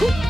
Woo!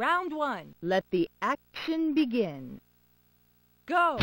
Round one. Let the action begin. Go!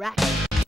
Racket.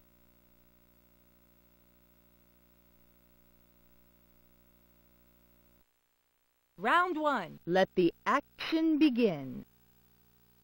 Round one. Let the action begin.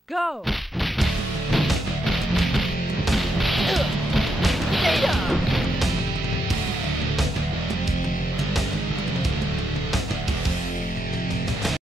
Go!